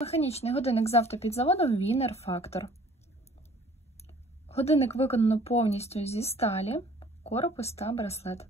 Механічний годинник з автопідзаводом Wiener Factor. Годинник виконано повністю зі сталі, корпус та браслет.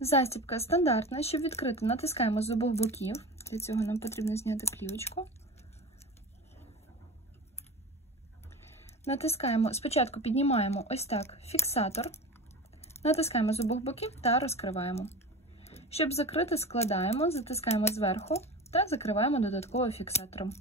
Застібка стандартна. Щоб відкрити, натискаємо з обох боків. Для цього нам потрібно зняти плівочку. Натискаємо, спочатку піднімаємо ось так фіксатор, натискаємо з обох боків та розкриваємо. Щоб закрити, складаємо, затискаємо зверху та закриваємо додатково фіксатором.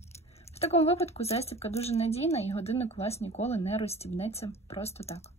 В такому випадку застібка дуже надійна і годинник у вас ніколи не розстібнеться просто так.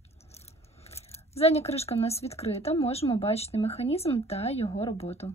Задня кришка в нас відкрита, можемо бачити механізм та його роботу.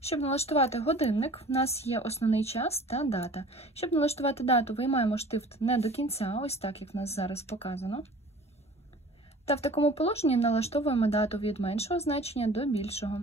Щоб налаштувати годинник, в нас є основний час та дата. Щоб налаштувати дату, виймаємо штифт не до кінця, ось так, як в нас зараз показано. Та в такому положенні налаштовуємо дату від меншого значення до більшого.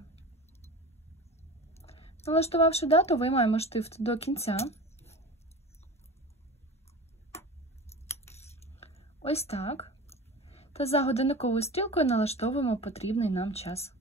Налаштувавши дату, виймаємо штифт до кінця. Ось так. Та за годинниковою стрілкою налаштовуємо потрібний нам час.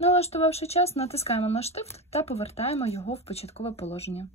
Налаштувавши час, натискаємо на штифт та повертаємо його в початкове положення.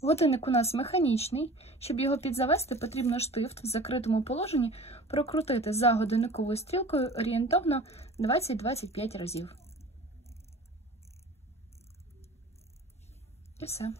Годинник у нас механічний. Щоб його підзавести, потрібно штифт в закритому положенні прокрутити за годинниковою стрілкою орієнтовно 20-25 разів. І все.